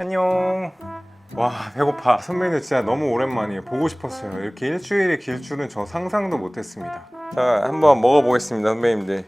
안녕. 와 배고파. 선배님 진짜 너무 오랜만이에요. 보고 싶었어요. 이렇게 일주일이 길 줄은 저 상상도 못했습니다. 자 한번 먹어보겠습니다, 선배님들.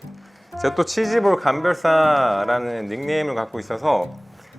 제가 또 치즈볼 감별사라는 닉네임을 갖고 있어서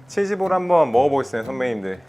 치즈볼 한번 먹어보겠어요, 선배님들.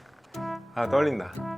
아 떨린다.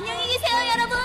안녕히 계세요, 여러분.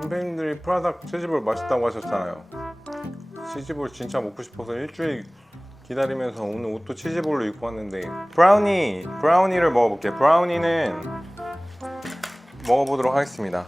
선배님들이 프라닭 치즈볼 맛있다고 하셨잖아요. 치즈볼 진짜 먹고 싶어서 일주일 기다리면서 오늘 옷도 치즈볼로 입고 왔는데 브라우니 브라우니를 먹어볼게요. 브라우니는 먹어보도록 하겠습니다.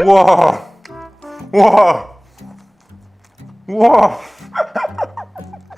우와 우와 우와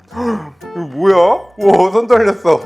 이거 뭐야? 우와 손 떨렸어.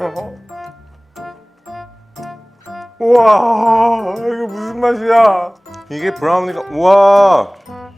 어? 우와 이게 무슨 맛이야 이게 브라우니가 우와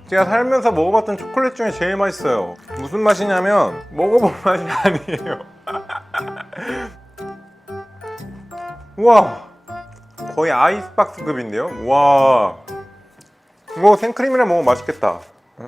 제가 살면서 먹어봤던 초콜릿 중에 제일 맛있어요 무슨 맛이냐면 먹어본 맛이 아니에요 우와 거의 아이스박스급인데요 우와 이거 생크림이랑 먹으면 맛있겠다 응?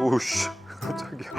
오우씨 깜짝이야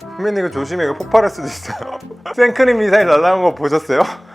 선배님 이거 조심해 이거 폭발할 수도 있어요 생크림 미사일 날라온 거 보셨어요?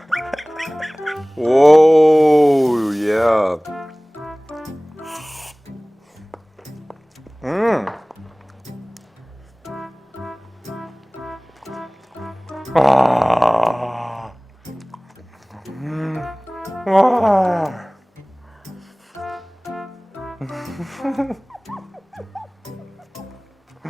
오, 예. 음. 와.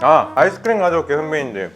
아, 아이스크림 가져올게 선배님들.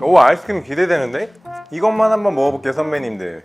오, 아이스크림 기대되는데? 이것만 한번 먹어볼게요 선배님들.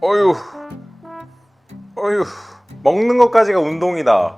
어휴. 어휴. 먹는 것까지가 운동이다.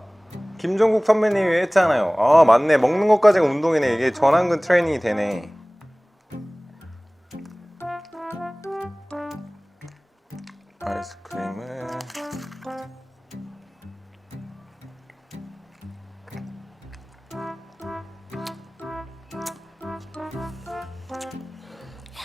김종국 선배님이 했잖아요. 아 맞네. 먹는 것까지가 운동이네. 이게 전완근 트레이닝이 되네 아이스크림을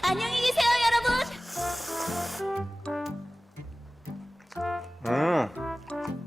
안녕히 계세요, 여러분. 음,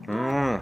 음.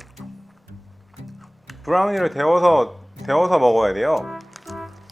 브라우니를 데워서 데워서 먹어야 돼요.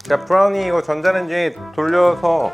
자, 브라우니 이거 전자레인지 돌려서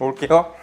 올게요.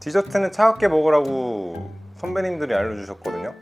디저트는 차갑게 먹으라고 선배님들이 알려주셨거든요.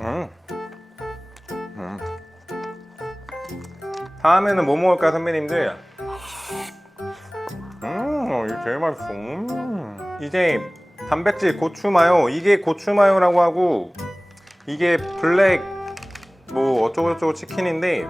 음. 음. 다음에는 뭐 먹을까 선배님들? 음, 이게 제일 맛있어. 음. 이제 단백질 고추 마요. 이게 고추 마요라고 하고 이게 블랙 뭐 어쩌고 저쩌고 치킨인데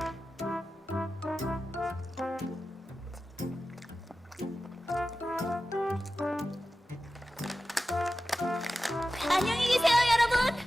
안녕히 계세요, 여러분.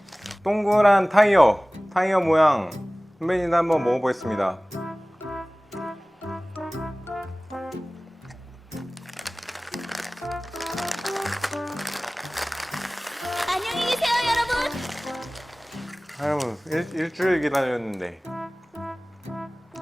동그란 타이어 타이어 모양 선배님도 한번 먹어보겠습니다. 여러분 일, 일주일 기다렸는데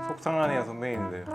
속상하네요 선배님들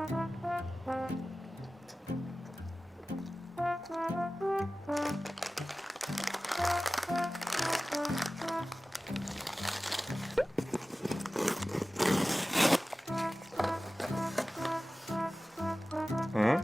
응?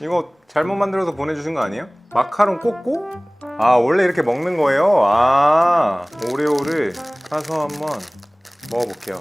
이거 잘못 만들어서 보내주신 거 아니에요? 마카롱 꼬꼬? 아 원래 이렇게 먹는 거예요? 아 오레오를 사서 한번 먹어볼게요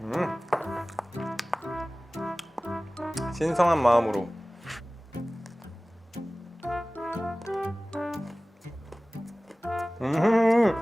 음. 신성한 마음으로 음.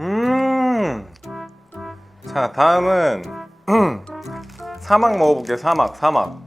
음. 자 다음은 사막 먹어볼게요 사막 사막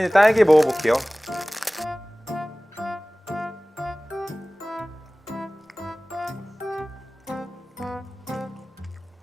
선배님 딸기 먹어볼게요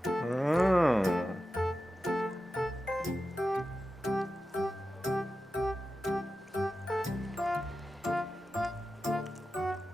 음.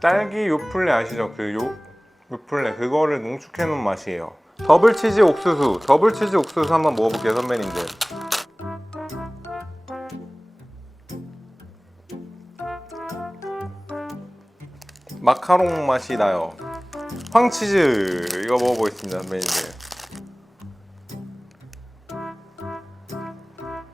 딸기 요플레 아시죠? 그 요, 요플레 그거를 농축해 놓은 맛이에요. 더블 치즈 옥수수, 더블 치즈 옥수수 한번 먹어볼게요, 선배님들. 마카롱 맛이 나요. 황치즈 이거 먹어보겠습니다, 선배님들.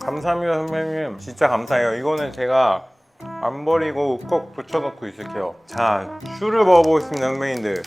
감사합니다 선배님 진짜 감사해요 이거는 제가 안 버리고 꼭 붙여놓고 있을게요 자 슈를 먹어보겠습니다 선배님들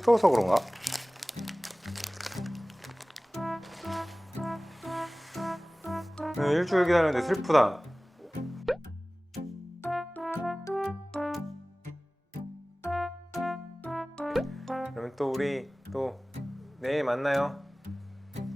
식어서 그런가? 네, 일주일 기다렸는데 슬프다 그러면 또 우리 또 내일 만나요.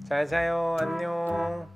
잘 자요. 안녕.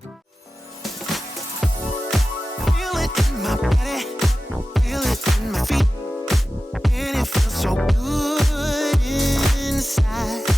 My feet, and it feels so good. side.